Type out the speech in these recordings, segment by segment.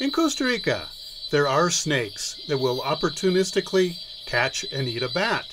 In Costa Rica, there are snakes that will opportunistically catch and eat a bat.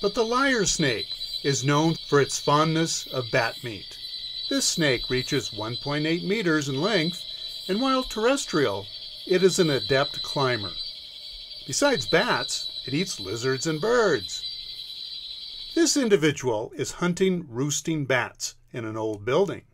But the lyre snake is known for its fondness of bat meat. This snake reaches 1.8 meters in length, and while terrestrial, it is an adept climber. Besides bats, it eats lizards and birds. This individual is hunting roosting bats in an old building.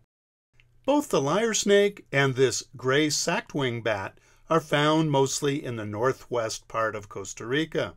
Both the lyre snake and this gray sacked-wing bat are found mostly in the northwest part of Costa Rica.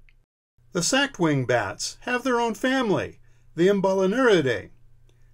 The sacked-wing bats have their own family, the Emballonuridae.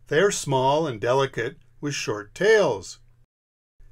They are small and delicate with short tails.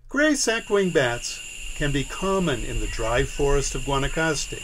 Gray sacked-wing bats can be common in the dry forest of Guanacaste,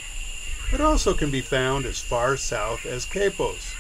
but also can be found as far south as Quepos.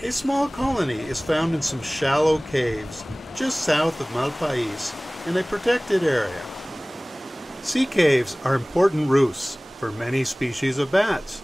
A small colony is found in some shallow caves just south of Malpais in a protected area. Sea caves are important roosts for many species of bats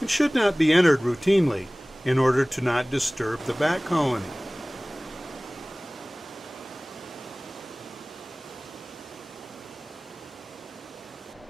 and should not be entered routinely in order to not disturb the bat colony.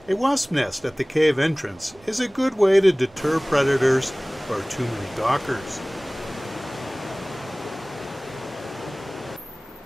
A wasp nest at the cave entrance is a good way to deter predators or too many gawkers.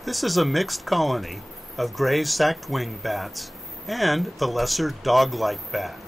This is a mixed colony of gray sacked wing bats and the lesser dog-like bat.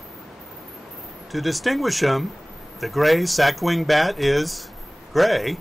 To distinguish them, the gray sacked wing bat is gray,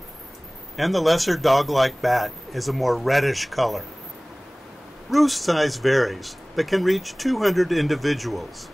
and the lesser dog-like bat is a more reddish color. Roost size varies, but can reach 200 individuals.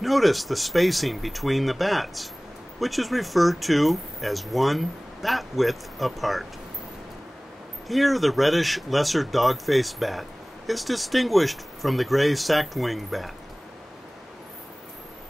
Notice the spacing between the bats, which is referred to as 1 that width apart. Here the reddish lesser dogface bat is distinguished from the gray sacked-wing bat.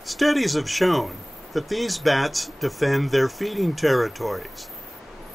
Studies have shown that these bats defend their feeding territories,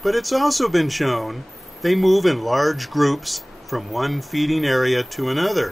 but it's also been shown they move in large groups from one feeding area to another.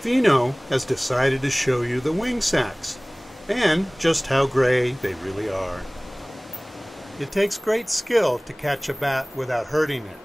Fino has decided to show you the wing sacs and just how gray they really are. It takes great skill to catch a bat without hurting it.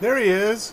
There he is.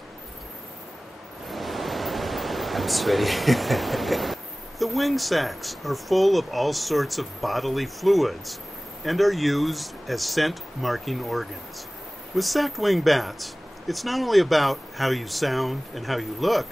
I'm sweaty. the wing sacs are full of all sorts of bodily fluids and are used as scent marking organs. With sacked wing bats, it's not only about how you sound and how you look,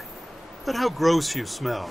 but how gross you smell.